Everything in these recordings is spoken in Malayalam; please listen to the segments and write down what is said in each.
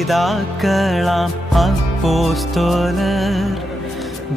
പൂർവപിതാക്കളാം അപ്പോസ്തോലർ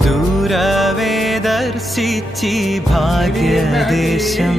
ദൂരവേ ദർശിച്ചി ഭാഗ്യദേശം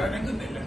അനങ്ങുന്നില്ല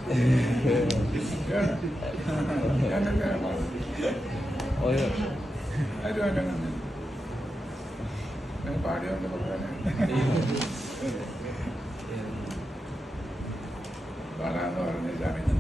ആരും പാടിയോണ്ട് പറയാനാ. പാടാന്ന് പറഞ്ഞിട്ട് അനങ്ങുന്നില്ല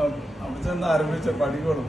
അവിടെ ചെന്ന് ആരംഭിച്ച പടികളും.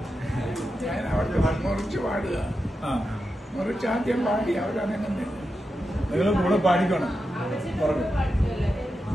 ഞാൻ അവിടെ മുറിച്ച് പാടുക. ആ. മുറിച്ച് ആദ്യം പാടി അവരങ്ങനെ നിങ്ങൾ കൂടെ പാടിക്കണം. പറഞ്ഞു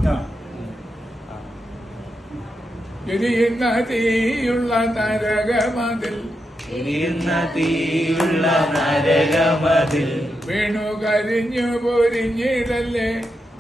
ആ. എരിയുന്ന തീയുള്ള നരകമതിൽ എരിയുന്ന തീയുള്ള നരകമതിൽ വീണു കരിഞ്ഞു പൊരിഞ്ഞിടല്ലേ?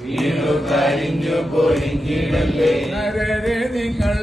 വീണു കരിഞ്ഞു പൊരിഞ്ഞിടല്ലേ? നരരെ നിങ്ങൾ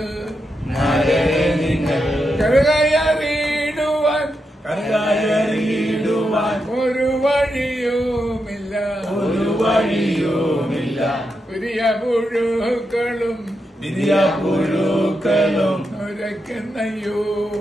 കറുകയറിയിടുവാൻ കരകയറിയിടുവാൻ ഒരു വഴിയുമില്ല. ഒരു വഴിയുമില്ല. പുതിയ പുഴുക്കളും പുതിയ പുഴുക്കളും നുരക്കുന്നയ്യോ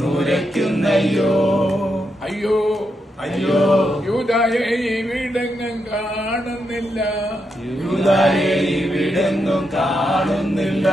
നുരയ്ക്കുന്നയ്യോ. അയ്യോ. അയ്യോ. യൂതായെ ഇവിടെങ്ങും കാണുന്നില്ല. യൂതായെ ഇവിടെങ്ങും കാണുന്നില്ല.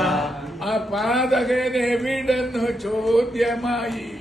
ആ പാതകനെ വിടന്നു ചോദ്യമായി.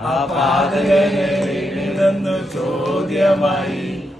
ആ പാതകനെ വിടന്നു ചോദ്യമായി.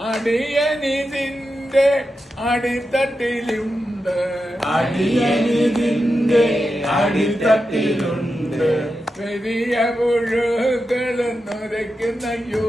അടിയനിതിന്റെ അടിത്തട്ടിലുണ്ട്. അടിയനിതിന്റെ അടിത്തട്ടിലുണ്ട്. പെരിയ പുഴുക്കളും നുരയ്ക്കുന്നയ്യോ?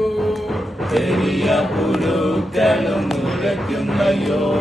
ചെറിയ പുഴുക്കളും നുരയ്ക്കുന്നയ്യോ?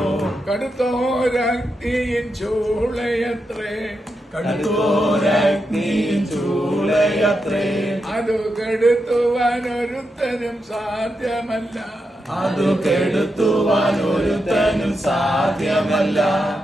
കടുത്തോരക്തിയും ചൂളയത്രേ. കടുത്തോരഗ്നിയും ചൂളയത്രേ. അതു കെടുത്തുവാൻ ഒരുത്തനും സാധ്യമല്ല. അതു കെടുത്തുവാൻ ഒരുത്തനും സാധ്യമല്ല.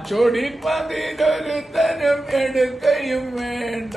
ചൊടിപ്പതിനൊരുത്തനും എടുക്കയും വേണ്ട.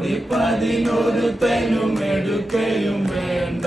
ചോടിപ്പതിനൊരുത്തനും എടുക്കയും വേണ്ട.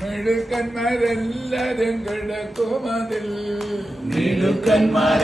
മെഴുക്കന്മാരെല്ലാരും കിടക്കുമതിൽ മിടുക്കന്മാരെല്ലാരും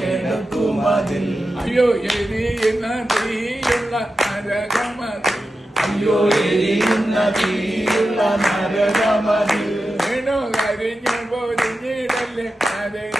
കിടക്കുമതിൽ അയ്യോ എരിയുന്ന തീയുള്ള നരകമതിൽ അയ്യോ എരിയുന്ന തീയുള്ള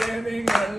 നിങ്ങൾ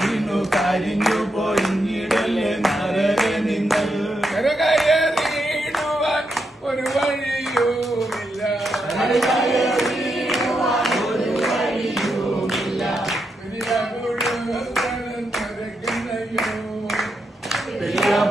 നിന്നു കരിഞ്ഞു പോയിടല്ലേ നരരെ നിങ്ങൾ. കരകയറിയിടുവാൻ ഒരു വഴിയുമില്ല.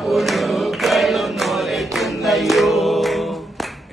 പുഴുക്കളും നോലയ്ക്കുന്നയോ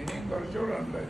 ഇനി കുറച്ചുകൂടെ ഉണ്ട്.